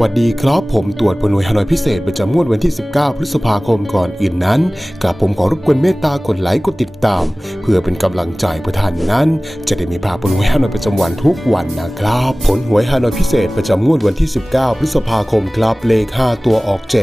วัสดีครับผมตรวจผลหน่วยฮานอยพิเศษประจำงวดวันที่ 19 พฤษภาคมก่อนอื่นนั้นกราบผมขอรบกวนเมตตากดไลค์กดติดตาม เพื่อเป็นกำลังใจเพื่อท่านนั้น จะได้มีภาพผลหวยฮานอยประจำวันทุกวันนะครับ ผลหวยฮานอยพิเศษประจำงวดวันที่ 19 พฤษภาคมครับเลข 5 ตัวออก 7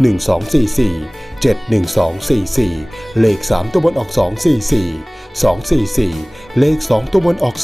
1244 71244 เลข 3 ตัวบนออก 244 244 เลข 2 ตัวบนออก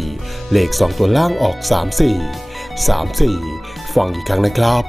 44 เลข 2 ตัวล่างออก 34 34 ฟังอีกครั้งนะครับ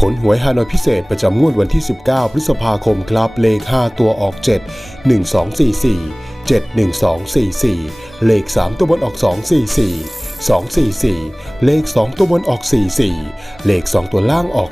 ผลหวยฮานอยพิเศษประจำงวดวันที่ 19 พฤษภาคมครับ เลข 5 ตัวออก 7 1244 71244 เลข 3 ตัวบนออก 244 244 เลข 2 ตัวบนออก 44 เลข 2 ตัวล่างออก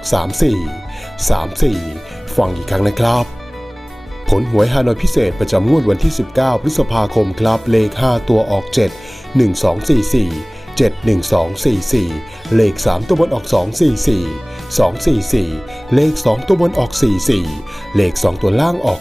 34 34 ฟังอีกครั้งนะครับ ผลหวยฮานอยพิเศษประจำงวดวันที่ 19 พฤษภาคมครับ เลข 5 ตัวออก 7 1244 71244 เลข 3 ตัวบนออก 244 244 เลข 2 ตัวบนออก 44 เลข 2 ตัวล่างออก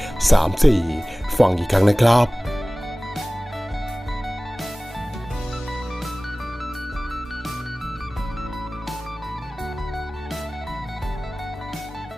34 34 ฟังอีกครั้งนะครับ